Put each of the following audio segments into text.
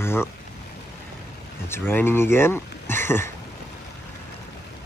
Well, it's raining again.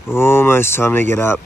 Almost time to get up.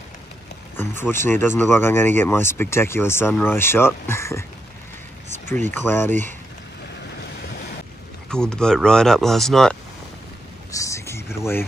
Unfortunately, it doesn't look like I'm going to get my spectacular sunrise shot. it's pretty cloudy. Pulled the boat right up last night just to keep it away,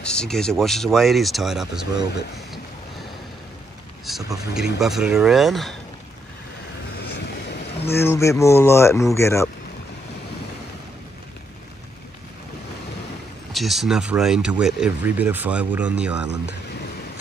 just in case it washes away. It is tied up as well, but stop it from getting buffeted around. A little bit more light and we'll get up. Just enough rain to wet every bit of firewood on the island.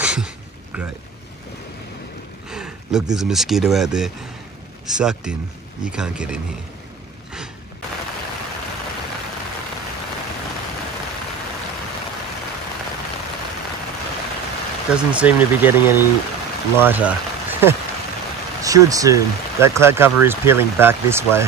Great. Look, there's a mosquito out there. Sucked in. You can't get in here. Doesn't seem to be getting any lighter. Should soon. That cloud cover is peeling back this way.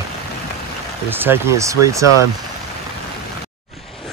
It's taking its sweet time.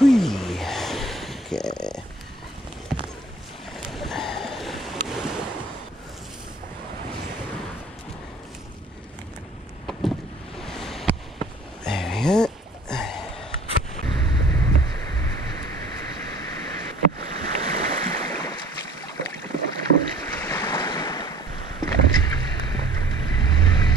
Whee. Okay. There we go.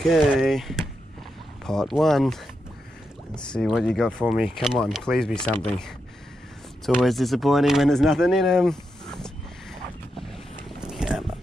Okay, part one. Let's see what you got for me. Come on, please be something. It's always disappointing when there's nothing in them. Camera.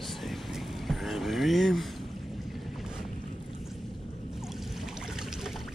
See if we can grab her in.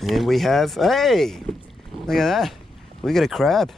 And we have, hey, look at that. We got a crab.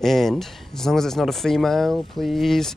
And as long as it's not a female, please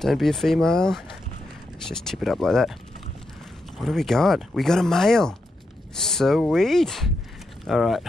don't be a female. Let's just tip it up like that. What do we got? We got a male. Sweet. All right.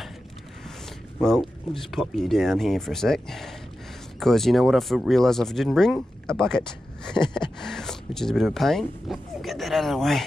Well, we'll just pop you down here for a sec. Because you know what I've realised I didn't bring? A bucket. Which is a bit of a pain. Get that out of the way.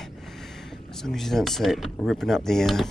As long as you don't start ripping up the, uh,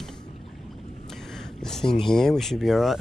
the thing here, we should be all right.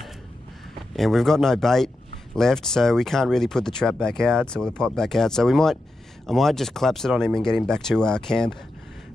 And we've got no bait left, so we can't really put the trap back out, so the pot back out. So we might, I might just collapse it on him and get him back to our camp.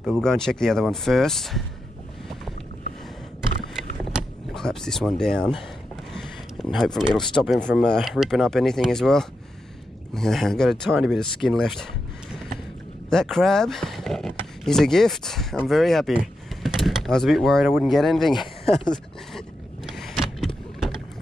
But we'll go and check the other one first. Collapse this one down, and hopefully it'll stop him from uh, ripping up anything as well. I've got a tiny bit of skin left. That crab is a gift. I'm very happy. I was a bit worried I wouldn't get anything.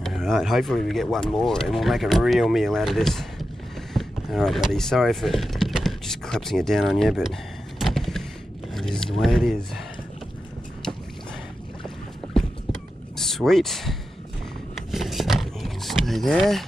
All right, hopefully we get one more and we'll make a real meal out of this. All right, buddy, sorry for just collapsing it down on you, but that is the way it is. Sweet. You can stay there.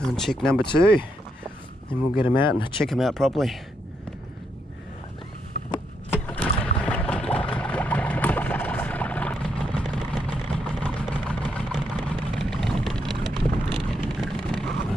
Go and check number two. Then we'll get them out and check them out properly.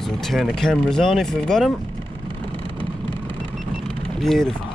Well turn the cameras on if we've got them. Beautiful.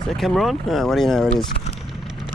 Is that camera on? Oh, what do you know it is?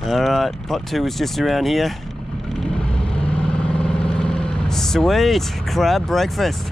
All right, pot two was just around here. Sweet crab breakfast.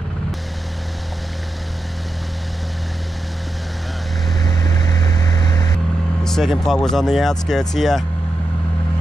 The second pot was on the outskirts here.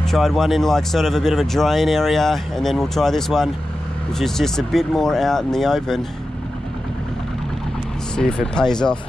Tried one in like sort of a bit of a drain area, and then we'll try this one, which is just a bit more out in the open. See if it pays off.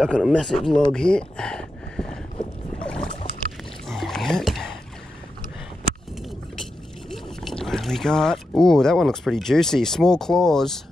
Stuck on a massive log here. What we got? Oh, that one looks pretty juicy. Small claws,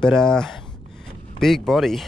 but uh, big body.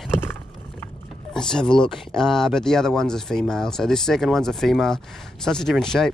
Let's have a look. Uh, but the other one's a female. So this second one's a female. Such a different shape.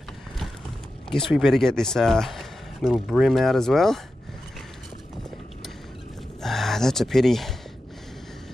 Guess we better get this uh, little bream out as well. Ah, that's a pity.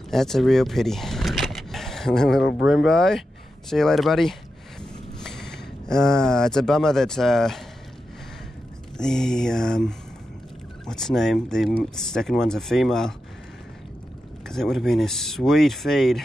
That's a real pity. little Brembo. See you later, buddy. Uh, it's a bummer that uh, the um, what's the name? The second one's a female, because that would have been a sweet feed.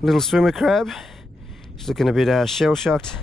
Little swimmer crab. He's looking a bit uh, shell shocked.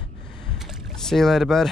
See you later, bud.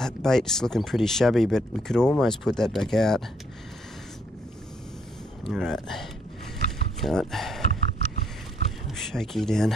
That bait's looking pretty shabby, but we could almost put that back out. All right. Can't. Shake you down.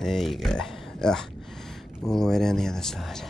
There you go. Ah, all the way down the other side.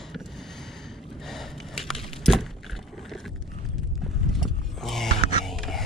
Yeah, yeah, yeah.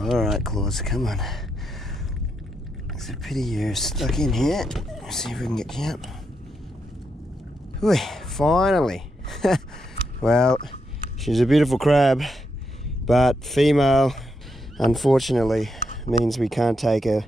All right, claws, come on. It's a pity you're stuck in here. Let's see if we can get you out. Whew, finally. well, she's a beautiful crab, but female, unfortunately, means we can't take her.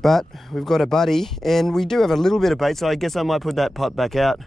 But we've got a buddy, and we do have a little bit of bait, so I guess I might put that pot back out.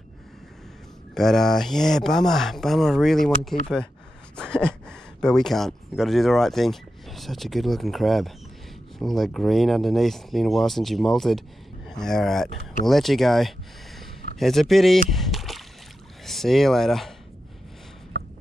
But uh, yeah, bummer, bummer. I really want to keep her, but we can't. We've got to do the right thing. Such a good-looking crab. All that green underneath. Been a while since you've molted. All right, we'll let you go. It's a pity. See you later.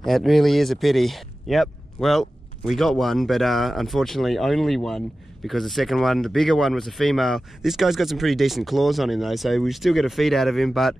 It really is a pity. Yep. Well, we got one, but uh, unfortunately only one because the second one, the bigger one, was a female. This guy's got some pretty decent claws on him though, so we still get a feed out of him, but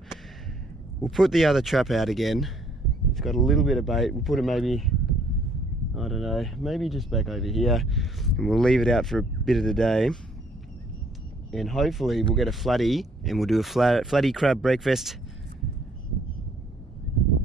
we'll put the other trap out again. It's got a little bit of bait. We'll put it maybe, I don't know, maybe just back over here, and we'll leave it out for a bit of the day. And hopefully we'll get a flatty, and we'll do a flat, flatty crab breakfast.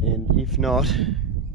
And if not,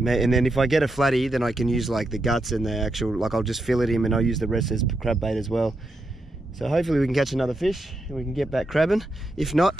and then if I get a flatty, then I can use like the guts and the actual, like I'll just fillet him and I'll use the rest as crab bait as well. So hopefully we can catch another fish and we can get back crabbing. If not,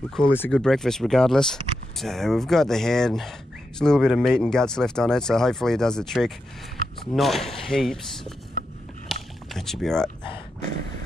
we'll call this a good breakfast regardless. So we've got the head, there's a little bit of meat and guts left on it, so hopefully it does the trick. It's not heaps. That should be all right.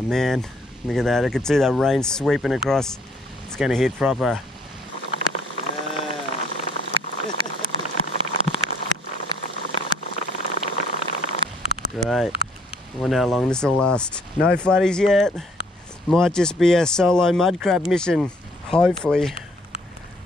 Oh man, look at that. I could see that rain sweeping across. It's gonna hit proper. Great. Wonder how long this will last. No flatties yet. Might just be a solo mud crab mission. Hopefully.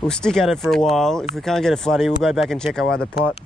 We'll stick at it for a while. If we can't get a flatty, we'll go back and check our other pot.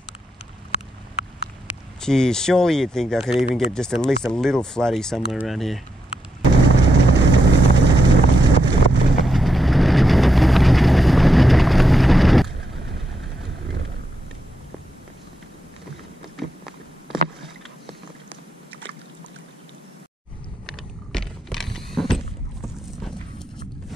Geez, surely you'd think I could even get just at least a little flatty somewhere around here.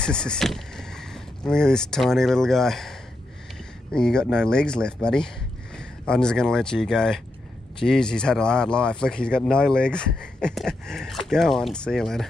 Look at this tiny little guy. You got no legs left, buddy. I'm just gonna let you go. Jeez, he's had a hard life. Look, he's got no legs. go on, see you later.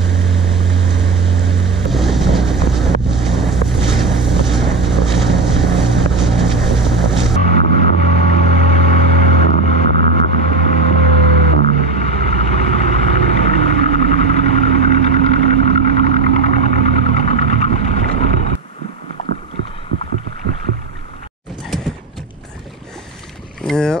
Yeah,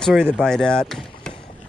threw the bait out.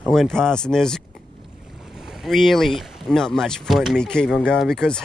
I went past and there's really not much point in me keep on going because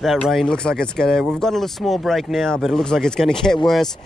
that rain looks like it's gonna, we've got a little small break now, but it looks like it's gonna get worse.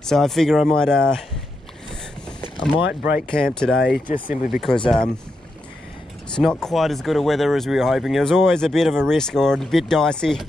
So I figure I might uh, I might break camp today just simply because um, it's not quite as good a weather as we were hoping. It was always a bit of a risk or a bit dicey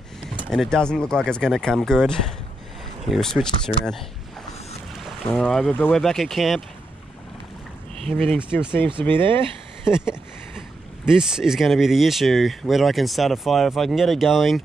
and it doesn't look like it's going to come good. Here, we'll switch this around. All right, but, we're back at camp. Everything still seems to be there. this is going to be the issue, whether I can start a fire. If I can get it going,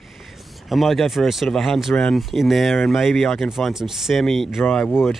I might go for a sort of a hunt around in there and maybe I can find some semi-dry wood.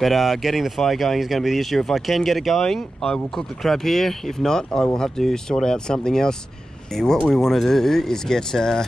But uh, getting the fire going is going to be the issue. If I can get it going, I will cook the crab here. If not, I will have to sort out something else. What we want to do is get uh,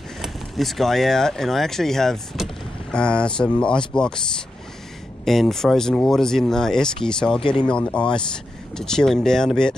this guy out and I actually have uh, some ice blocks and frozen waters in the esky so I'll get him on the ice to chill him down a bit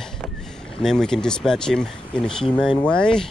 and then we can dispatch him in a humane way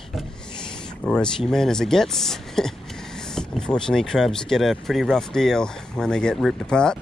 or as humane as it gets. Unfortunately crabs get a pretty rough deal when they get ripped apart.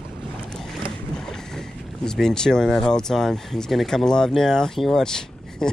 He's been chilling that whole time. He's going to come alive now. You watch.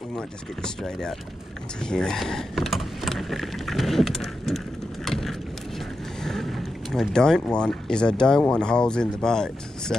We might just get you straight out to here What I don't want is I don't want holes in the boat. So,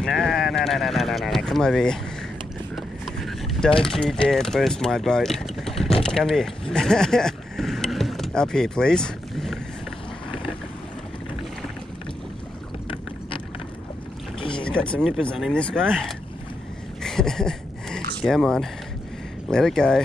no, no, no, no, no, no, no, come over here. Don't you dare burst my boat. Come here. Up here, please. He's got some nippers on him, this guy. Come on. Let it go.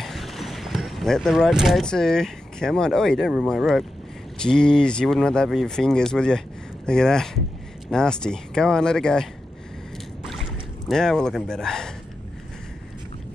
Let the rope go too. Come on. Oh, you don't ruin my rope. Jeez, you wouldn't want that with your fingers, would you? Look at that. Nasty. Go on, let it go. Now we're looking better.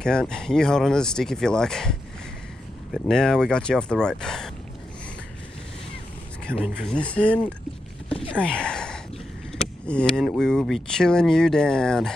Can't. You hold on to the stick if you like. But now we got you off the rope. Let's come in from this end. And we will be chilling you down.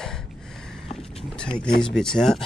Take these bits out.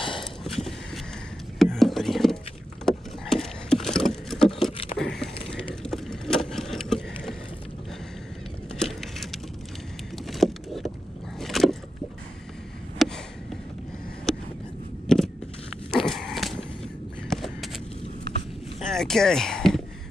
Okay,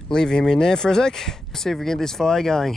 leave him in there for a sec. See if we get this fire going,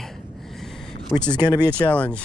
which is going to be a challenge.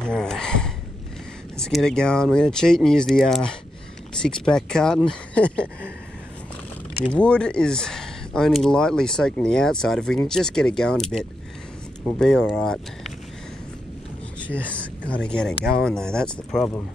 Alright, let's get it going. We're going to cheat and use the uh, six pack carton. the wood is only lightly soaked on the outside. If we can just get it going a bit, we'll be alright. Just got to get it going though, that's the problem.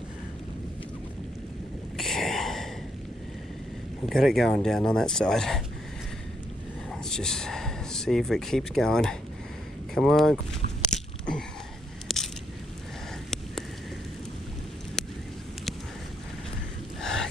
Okay. Got it going down on that side Let's just see if it keeps going. Come on.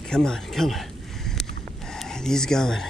Come on, come on. It is going.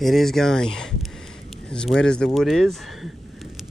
It is going. As wet as the wood is,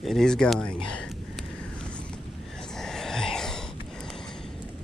it is going.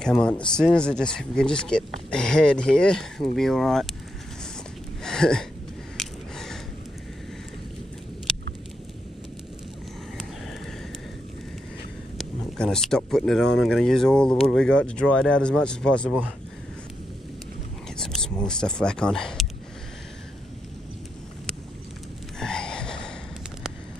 Come on, as soon as it just we can just get ahead here, we'll be alright. going to stop putting it on. I'm going to use all the wood we got to dry it out as much as possible. Get some smaller stuff back on.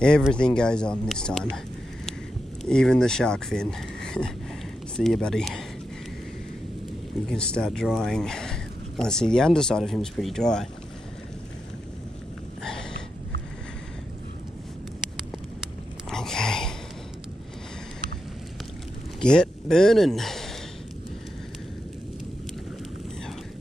Everything goes on this time. Even the shark fin. see you, buddy. You can start drying. I see the underside of him is pretty dry. Okay. Get burning.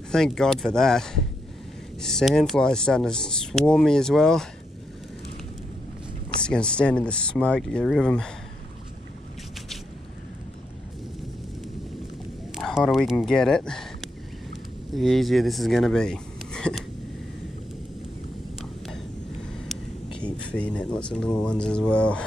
Thank God for that. Sandflies starting to swarm me as well. Just going to stand in the smoke to get rid of them. Hotter we can get it, the easier this is going to be. Keep feeding it lots of little ones as well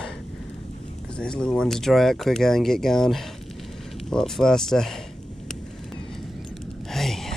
because these little ones dry out quicker and get going a lot faster. Hey.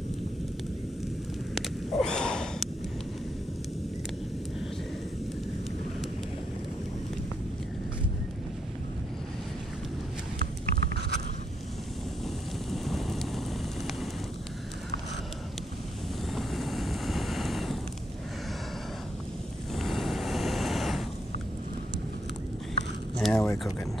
Cooking.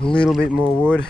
A little bit more wood,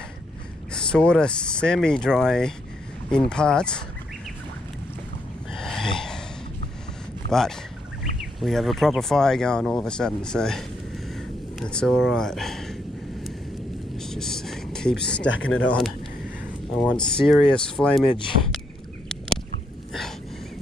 sort of semi-dry in parts. But we have a proper fire going all of a sudden, so that's all right. Let's just keep stacking it on. I want serious flameage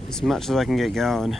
as much as I can get going,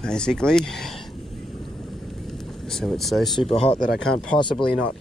basically. So it's so super hot that I can't possibly not,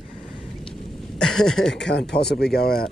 can't possibly go out.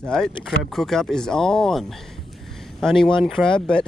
So the crab cook up is on. Only one crab, but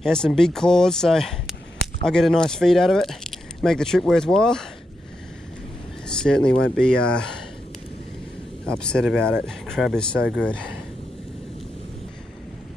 he has some big claws, so I'll get a nice feed out of it, make the trip worthwhile. Certainly won't be uh, upset about it. Crab is so good.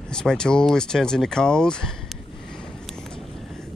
Let's wait till all this turns into cold.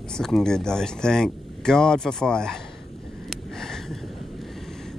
It's looking good though. Thank God for fire.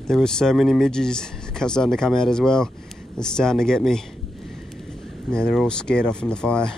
there was so many midges starting to come out as well. It's starting to get me. Now they're all scared off from the fire.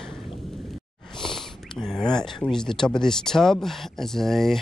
Alright, we'll use the top of this tub as a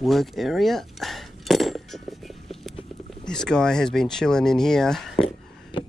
work area. This guy has been chilling in here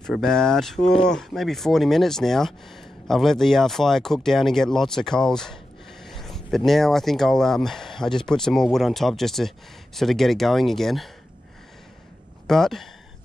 for about, oh, maybe 40 minutes now. I've let the uh, fire cook down and get lots of coals. But now I think I'll um, I just put some more wood on top just to sort of get it going again. But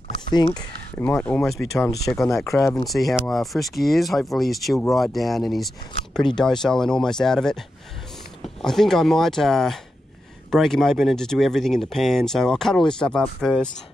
I think it might almost be time to check on that crab and see how uh, frisky is. Hopefully he's chilled right down and he's pretty docile and almost out of it. I think I might uh, break him open and just do everything in the pan. So I'll cut all this stuff up first.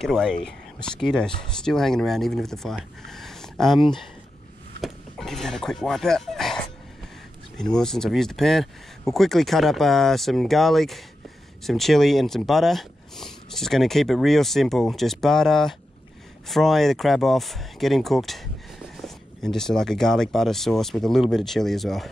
Get away. Mosquitoes still hanging around even with the fire. Um, give that a quick wipe out. Been a while since I've used the pan. We'll quickly cut up uh, some garlic, some chili and some butter. It's just going to keep it real simple. Just butter, fry the crab off, get him cooked, and just like a garlic butter sauce with a little bit of chili as well.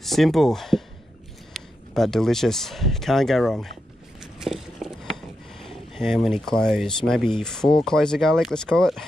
Simple, but delicious. Can't go wrong. How many cloves? Maybe four cloves of garlic, let's call it.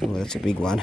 Oh, that's a big one.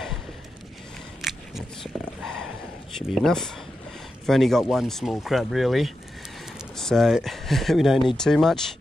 Should be enough. I've only got one small crab really, so we don't need too much.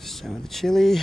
So with the chili.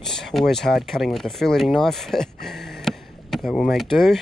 It's always hard cutting with the filleting knife, but we'll make do.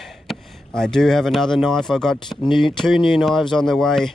I do have another knife. I got new, two new knives on the way,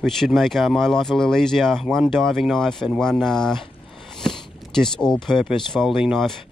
which should make uh, my life a little easier. One diving knife and one uh, just all-purpose folding knife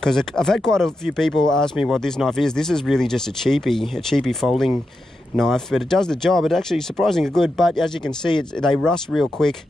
because I've had quite a few people ask me what this knife is. This is really just a cheapy, a cheapy folding knife, but it does the job. It actually surprisingly good, but as you can see, they rust real quick.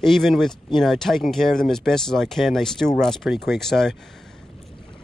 Even with, you know, taking care of them as best as I can, they still rust pretty quick. So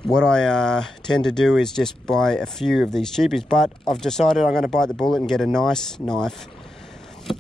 what I uh, tend to do is just buy a few of these cheapies, but I've decided I'm going to bite the bullet and get a nice knife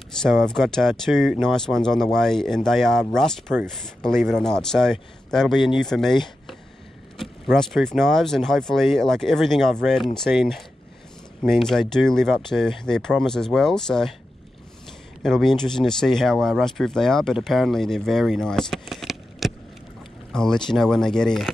so I've got uh, two nice ones on the way and they are rust proof, believe it or not. So that'll be a new for me. Rust proof knives and hopefully like everything I've read and seen means they do live up to their promise as well. So it'll be interesting to see how uh, rust proof they are, but apparently they're very nice. I'll let you know when they get here.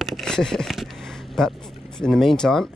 but in the meantime,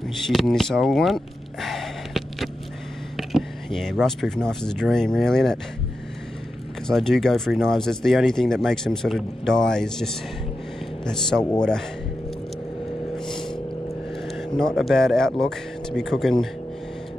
I'm just using this old one yeah, rust-proof knife is a dream, really, isn't it? Because I do go through knives. It's the only thing that makes them sort of die is just that salt water. Not a bad outlook to be cooking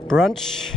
brunch.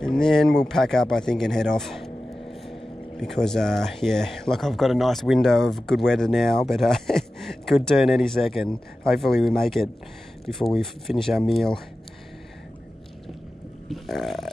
And then we'll pack up, I think, and head off. Because, uh, yeah, look, I've got a nice window of good weather now, but uh, could turn any second. Hopefully we make it before we finish our meal. Uh,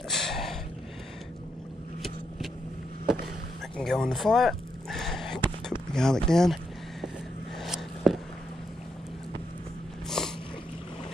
I can go on the fire, put the garlic down.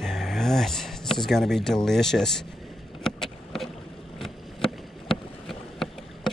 Alright, this going to be delicious.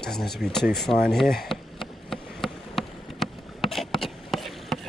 Doesn't have to be too fine here.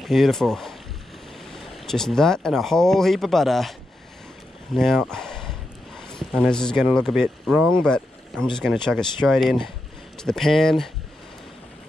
Beautiful. Just that and a whole heap of butter. Now, and this is going to look a bit wrong but I'm just going to chuck it straight in to the pan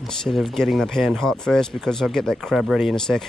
instead of getting the pan hot first because I'll get that crab ready in a sec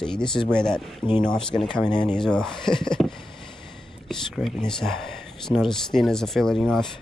see, this is where that new knife's going to come in handy as well. Scraping this out. It's not as thin as a filleting knife.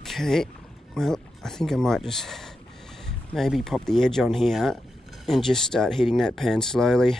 Okay, well, I think I might just maybe pop the edge on here and just start heating that pan slowly.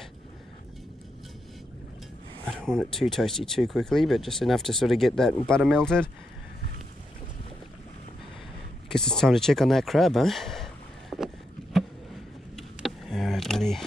I don't want it too toasty too quickly, but just enough to sort of get that butter melted. Guess it's time to check on that crab, huh? Alright, buddy.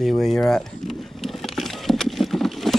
See where you're at.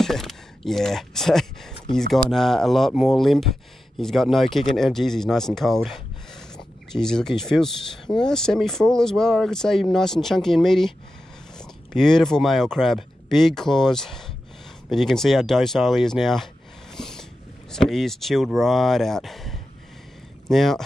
yeah, so he's got uh, a lot more limp. He's got no kicking. oh, geez, he's nice and cold. Geez, look, he feels well, semi-full as well. I could say nice and chunky and meaty. Beautiful male crab, big claws, but you can see how docile he is now. So he's chilled right out. Now,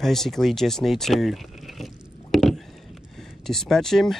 basically just need to dispatch him,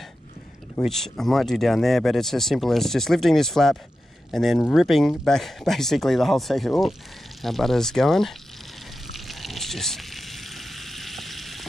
which I might do down there, but it's as simple as just lifting this flap and then ripping back basically the whole section. Oh, our butter's going. Let's just,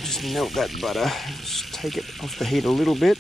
just melt that butter. Just take it off the heat a little bit.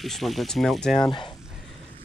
Just want that to melt down.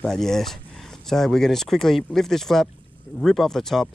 But yes, so we're going to quickly lift this flap, rip off the top,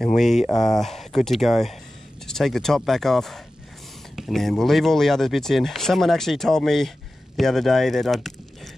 and we are good to go. Just take the top back off and then we'll leave all the other bits in. Someone actually told me the other day that I'd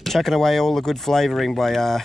chucking away all the good flavouring by uh,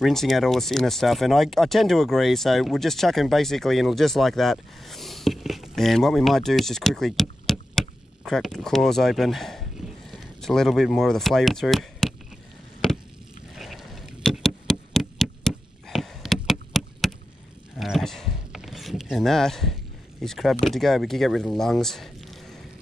rinsing out all this inner stuff. And I, I tend to agree so we'll just chuck them basically in just like that. And what we might do is just quickly crack the claws open. It's a little bit more of the flavour through. Alright, and that is crab good to go. We can get rid of the lungs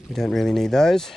we don't really need those.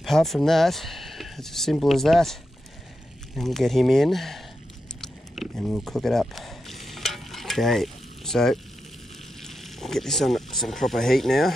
Apart from that, it's as simple as that. And we'll get him in and we'll cook it up. Okay, so get this on some proper heat now.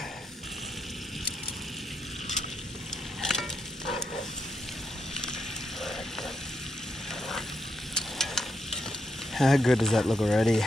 How good does that look already?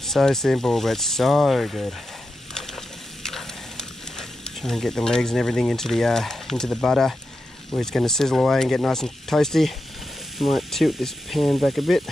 So simple, but so good and get the legs and everything into the uh, into the butter where it's going to sizzle away and get nice and toasty. Might tilt this pan back a bit.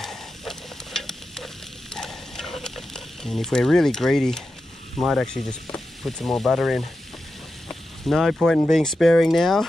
And if we're really greedy, might actually just put some more butter in. No point in being sparing now.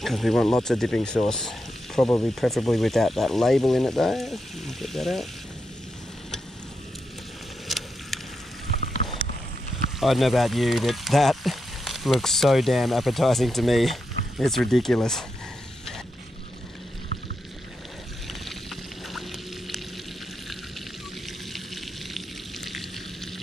Because we want lots of dipping sauce. Probably preferably without that label in it though. Get that out. I don't know about you, but that looks so damn appetizing to me. It's ridiculous.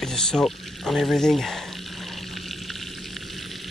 Just salt on everything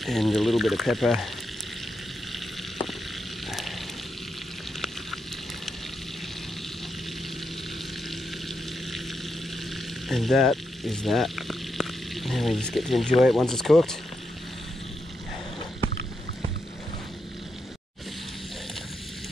and a little bit of pepper. And that is that. And we just get to enjoy it once it's cooked.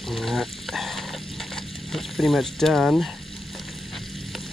Alright, that's pretty much done.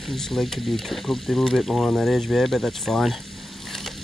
This leg could be cooked a little bit more on that edge there, but that's fine.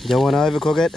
You don't want to overcook it.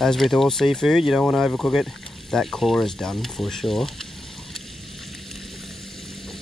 As with all seafood, you don't want to overcook it. That core is done for sure.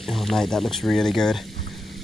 Oh mate, that looks really good.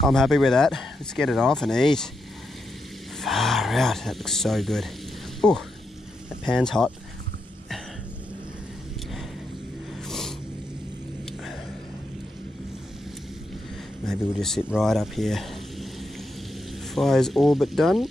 I'm happy with that. Let's get it off and eat. Out, that looks so good. Oh, that pan's hot. Maybe we'll just sit right up here. Fire's all but done.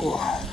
Oh.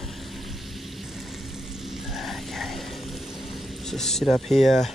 Okay. Just sit up here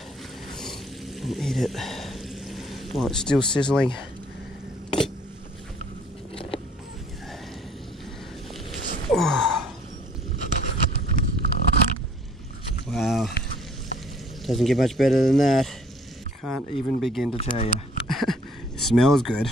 and eat it while it's still sizzling. Wow, doesn't get much better than that. Can't even begin to tell you. smells good.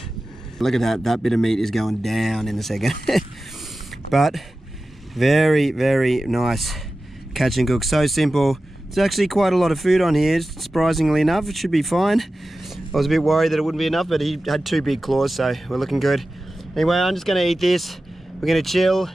Look at that, that bit of meat is going down in a second. but very, very nice catch and cook. So simple. It's actually quite a lot of food on here, surprisingly enough. It should be fine. I was a bit worried that it wouldn't be enough, but he had two big claws, so we're looking good. Anyway, I'm just gonna eat this. We're gonna chill,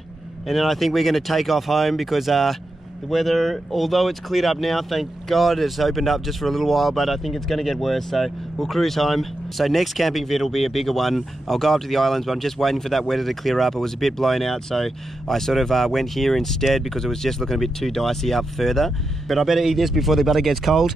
and then I think we're gonna take off home because uh, the weather, although it's cleared up now, thank God it's opened up just for a little while, but I think it's gonna get worse, so we'll cruise home. So next camping vid will be a bigger one. I'll go up to the islands, but I'm just waiting for that weather to clear up. It was a bit blown out, so I sort of uh, went here instead because it was just looking a bit too dicey up further. But I better eat this before the butter gets cold.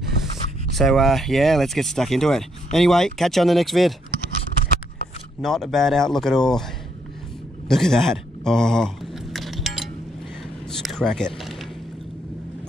So uh, yeah, let's get stuck into it. Anyway, catch you on the next vid. Not a bad outlook at all. Look at that. Oh. Let's crack it.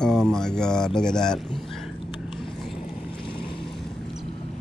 Oh my god, look at that.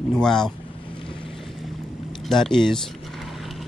Wow. That is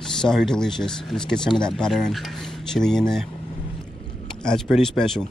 so delicious. Let's get some of that butter and chili in there. That's pretty special.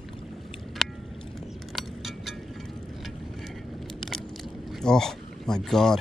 Oh my god.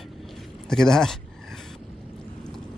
Look at that.